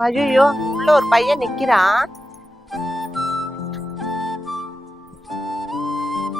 ஐயோ உள்ள ஒரு பையன் நிக்கிறான்.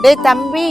டேய் தம்பி.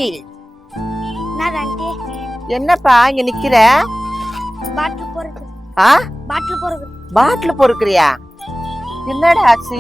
என்னப்பா இங்க நிக்கிற? பாட்டில் போறது ஆ? பாட்டில் போறது பாட்டில் பொறுக்கிறியா? என்னடா ஆச்சு?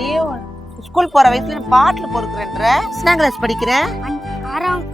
ஸ்கூல் போற வயசுல பாட்டில் பொறுக்குறேன்ற. எத்தனாம் கிளாஸ் படிக்கிறேன் ஆறாவது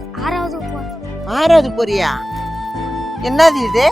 ஆறாவது போறியா? என்னது இது?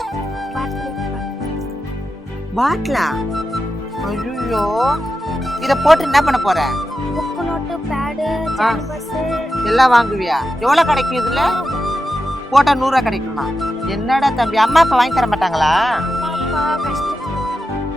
பாட்டிலா? ஐயோ இத போட்டு என்ன பண்ண போற? புக்கு நோட்டு பேடு ஆ. எல்லாம் வாங்குவியா? எவ்வளவு கிடைக்கும் இதுல? போட்டா நூறுரூவா கிடைக்குமா? என்னடா தம்பி அம்மா அப்பா வாங்கி தர மாட்டாங்களா?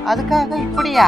அதுக்காக இப்படியா?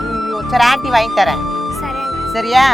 ஐயோ சரி ஆண்டி வாங்கி தரேன். சரி சரியா?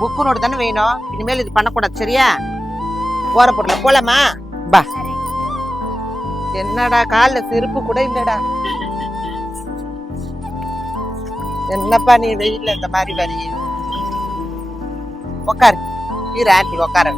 புக்கு நோட்டு தானே வேணும். இனிமேல் இது பண்ணக்கூடாது சரியா? போற பொருள் போலாமா? பா. என்னடா கால்ல செருப்பு கூட இல்லடா. என்னப்பா நீ வெயில்ல இந்த மாதிரி வரி உக்கார் இரு ஆண்டி உக்கார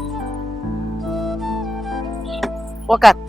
உக்கார்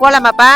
போலாமாப்பா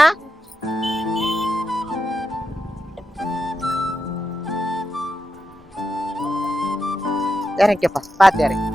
இறங்கிக்கப்பா பார்த்து இறங்கி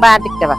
பா ஆண்டிக்கிட்ட வா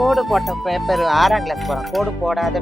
கோடு போட்ட பேப்பர் ஆறாம் கிளாஸ் போகிறோம் கோடு போடாத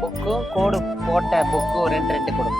புக்கும் கோடு போட்ட புக்கும் ரெண்டு ரெண்டு கொடு.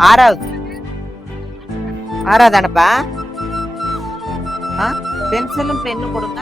ஆறாவது. ஆறாவது அனுப்பா ஆ? பென்சிலும் பென்னும் கொடுங்க.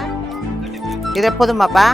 இது எப்போதுமாப்பா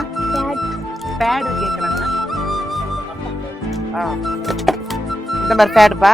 பேடு கேட்குறாங்க ஆ. இந்த மாதிரி பேடுப்பா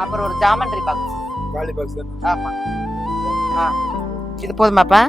அப்புறம் ஒரு ஜாமெண்ட்ரி பாக்ஸ் காலி பாக்ஸ் ஆமா. ஆ. இது போதுமாப்பா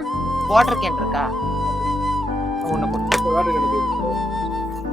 வாட்டர் கேன் இருக்கா? ஒன்று கொடு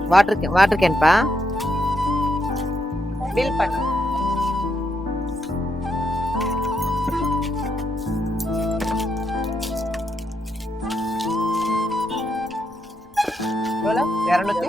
வாட்டர் கேன் வாட்டர் கேன்பா பில் பண்ணு. எவ்வளோ இரநூத்தி?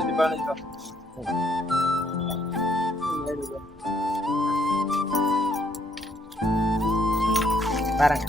வரேங்க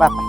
பாப்பா.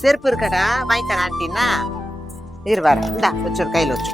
செருப்பு இருக்கடா வாங்கி தரேன் ஆண்டின்னா இரு வரேன் இந்தா வச்சுரு கையில் வச்சு.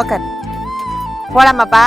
ஓகே போலாமாப்பா?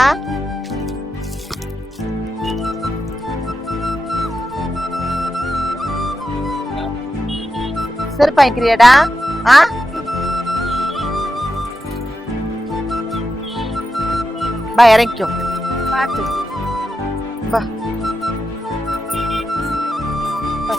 செருப்பு வாங்கிக்கிறியாடா ஆ? பா இறங்கிக்கோ பார்த்து பா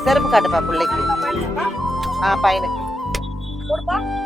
செருப்பு காட்டுப்பா பிள்ளைக்கு ஆ பையனுக்கு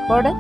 போடு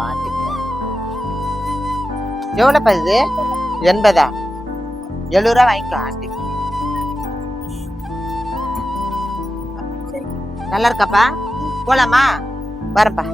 ஆண்டிக்கு எவ்வளோப்பா இது எண்பதா எழுபது ரூபா வாங்கிக்கோ ஆண்டிக்கு நல்லா இருக்காப்பா போலாமா வரப்பா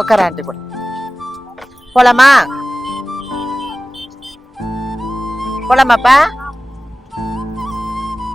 உட்கார ஆண்டி கூட. போலாமா? போலாமாப்பா?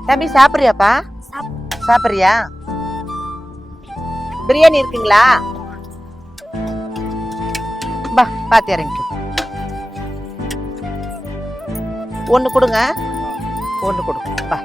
தம்பி சாப்பிட்றியாப்பா? சாப்பிட்றியா? பிரியாணி இருக்குங்களா? பா பார்த்து இறங்கி ஒன்று கொடுங்க. ஒன்று கொடுங்க. பா.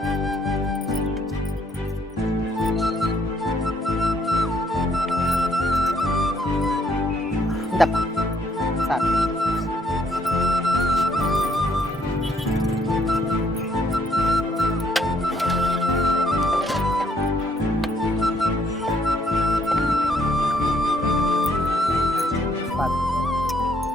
สัตว์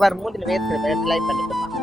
வர மூஞ்சில வேர்த்து ட்ரை பண்ணிக்கலாம்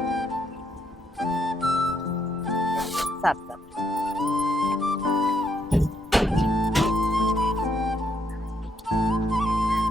சாப்பிட்டு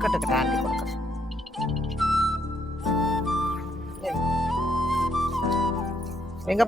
சாப்பிட்டு ஆண்டி எங்க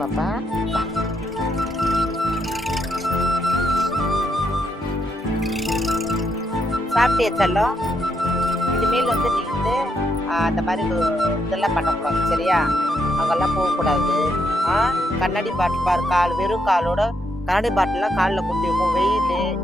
போதுமாப்பா வா. செல்லம் இனிமேல் வந்து நீ வந்து அந்த மாதிரி இதெல்லாம் பண்ணக்கூடாது சரியா? அங்கெல்லாம் போகக்கூடாது. ஆ கண்ணாடி பாட்டில் பாரு கால் வெறும் காலோட கண்ணாடி பாட்டிலாம் காலில் கொண்டு வைக்கும் வெயில்.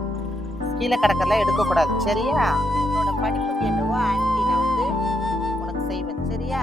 கீழே கிடக்கெல்லாம் எடுக்கக்கூடாது சரியா? உன்னோட படிப்புக்கு என்னவோ ஆன்டி நான் வந்து உனக்கு செய்வேன் சரியா?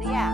சரியா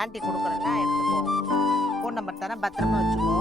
ஆண்டி கொடுக்குறேன்னா எடுத்துக்கோ. ஃபோன் நம்பர் தானே பத்திரமா வச்சுக்கோ.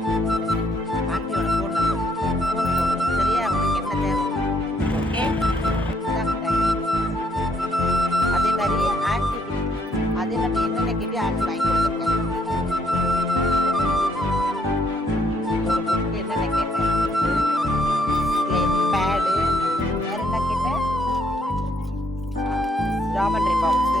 ஜாமெட்ரி பாக்ஸு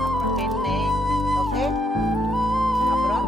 அப்புறம் பென்னு ஓகே அப்புறம்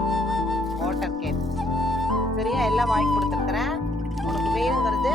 வாட்டர் கேன் சரியா? எல்லாம் வாங்கி கொடுத்துருக்குறேன். உனக்கு வேணுங்கிறது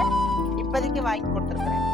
இப்போதைக்கு வாங்கி கொடுத்துருக்குறேன்.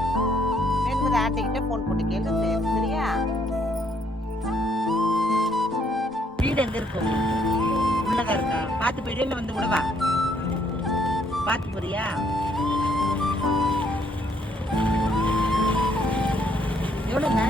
வேணுங்கிறது ஆன்ட்டிக்கிட்ட ஃபோன் போட்டு கேளு சரியா? வீடு எங்கே இருக்கும் உள்ளதா இருக்கா? பார்த்து போயிட்டு வந்து விடவா பார்த்து போறியா? எவ்வளோங்க?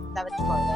இந்த வச்சுக்கோங்க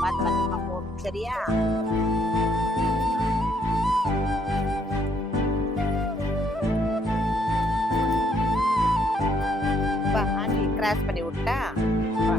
பார்த்து பத்திரமா போகணும் சரியா? வா ஆண்டி கிராஸ் பண்ணி விட்டா? வா.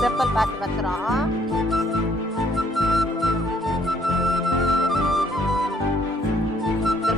செப்பல் பார்த்து பத்திரம்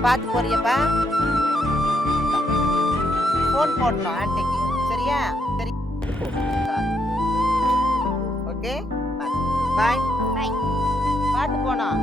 பார்த்து போறியப்பா. ஃபோன் போடணும் ஆன்ட்டிக்கு சரியா? சரி. Okay bye Bye. பார்த்து போனோம்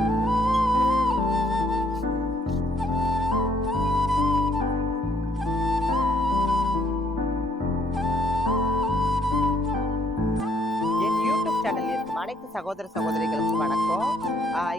அனைத்து சகோதர சகோதரிகளுக்கும் வணக்கம்.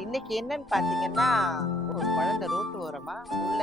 இன்னைக்கு என்னன்னு பார்த்தீங்கன்னா ஒரு குழந்தை ரோட்டு ஓரமா உள்ள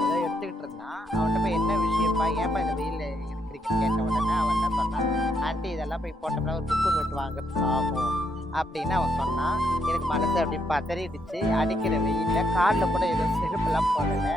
ஏதோ எடுத்துக்கிட்டு இருந்தான் அவன்கிட்ட போய் என்ன விஷயமா ஏன்பா இந்த வெயில் இருக்கிறீங்கன்னு கேட்ட உடனே அவன் என்ன சொன்னான் ஆண்டி இதெல்லாம் போய் போட்டோம்னா ஒரு புக்கு நோட்டு வாங்குறது ஆகும் அப்படின்னு அவன் சொன்னான் எனக்கு மனசு அப்படி பதறிடுச்சு. அடிக்கிற வெயில்ல காலில் கூட ஏதோ செருப்பெல்லாம் போடல.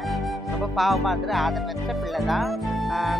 ரொம்ப பாவமாக இருந்தது அதை பெற்ற பிள்ளை தான்.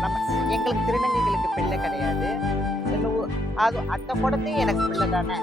நம்ம எங்களுக்கு திருநங்கைகளுக்கு பிள்ளை கிடையாது. இன்னும் அது அந்த குழந்தையும் எனக்கு பிள்ளை தானே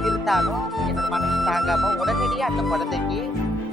இருந்தாலும் என்னோட மனசு தாங்காமல் உடனடியாக அந்த குழந்தைக்கு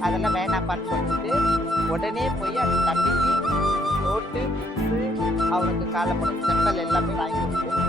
அதெல்லாம் வேணாப்பான்னு சொல்லிட்டு உடனே போய் அந்த தம்பிக்கு நோட்டு புக்ஸு அவனுக்கு காலப்படும் செப்பல் எல்லாமே வாங்கி கொடுத்து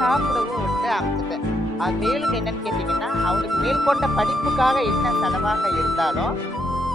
சாப்பிடவும் விட்டு அமைச்சிட்டேன் அது மேலும் என்னன்னு கேட்டிங்கன்னா அவனுக்கு மேற்கொண்ட படிப்புக்காக என்ன செலவாக இருந்தாலும்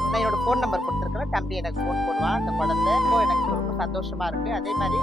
நான் என்னோட ஃபோன் நம்பர் கொடுத்துருக்குறேன். தம்பி எனக்கு ஃபோன் போடுவான் அந்த குழந்தை இப்போ எனக்கு ரொம்ப சந்தோஷமாக இருக்குது அதே மாதிரி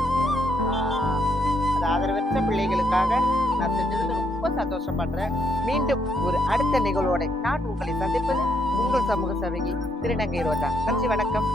அந்த ஆதரவற்ற பிள்ளைகளுக்காக நான் செஞ்சதுல ரொம்ப சந்தோஷப்படுறேன். மீண்டும் ஒரு அடுத்த நிகழ்வோட நான் உங்களை சந்திப்பது உங்கள் சமூக சேவையில் திருநங்கை ரோஜா நன்றி வணக்கம்.